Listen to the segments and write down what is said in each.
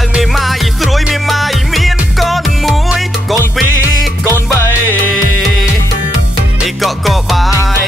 ៅមេម៉ាយស្រួយមេម៉ាយមានកូនមួយកូនពីរកូនបីអីកកកបាយ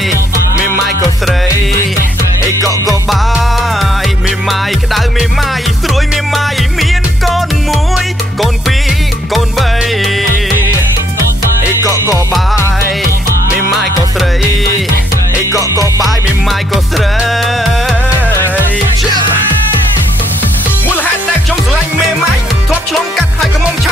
មេម៉ាយក៏ស្រីអីកក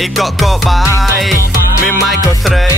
អីកកកបាយមីម៉ាយក៏ស្រី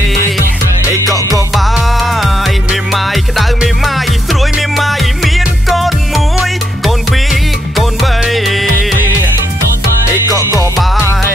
អីកកកបាយមីម៉ាយក្តៅមីម៉ាយស្រួយមីម៉ាយមានកូនមួយកូនពីរកូនបីអីកកកបាយ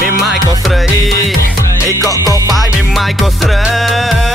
មីម៉ាយក៏ស្រីអីកកកបាយមីម៉ាយក៏ស្រី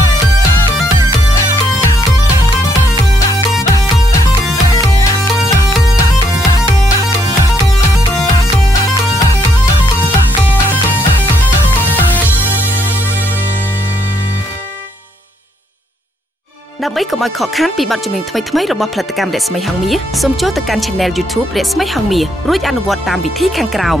ដើម្បីកុំឲ្យខកខានពីបទចម្រៀងថ្មីៗរបស់ផលិតកម្មរស្មីហងមាសសូមចូលទៅកាន់ Channel YouTube រស្មីហងមាសរួចអនុវត្តតាមវិធីខាងក្រោម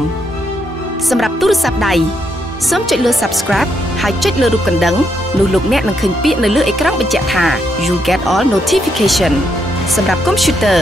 សម្រាប់ទូរស័ព្ទដៃសូមចុចលើ Subscribe ហើយចុចលើរូបកណ្ដឹងនោះលោកអ្នកនឹងឃើញពាក្យនៅលើអេក្រង់បញ្ជាក់ថា You get all notification សម្រាប់ Computer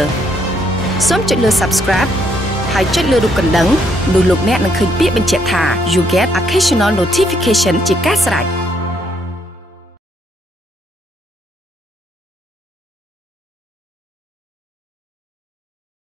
សូមចុចលើ Subscribe ហើយចុចលើរូបកណ្ដឹងនោះលោកអ្នកនឹងឃើញពាក្យបញ្ជាក់ថា You get occasional notification ជាការស្រេច។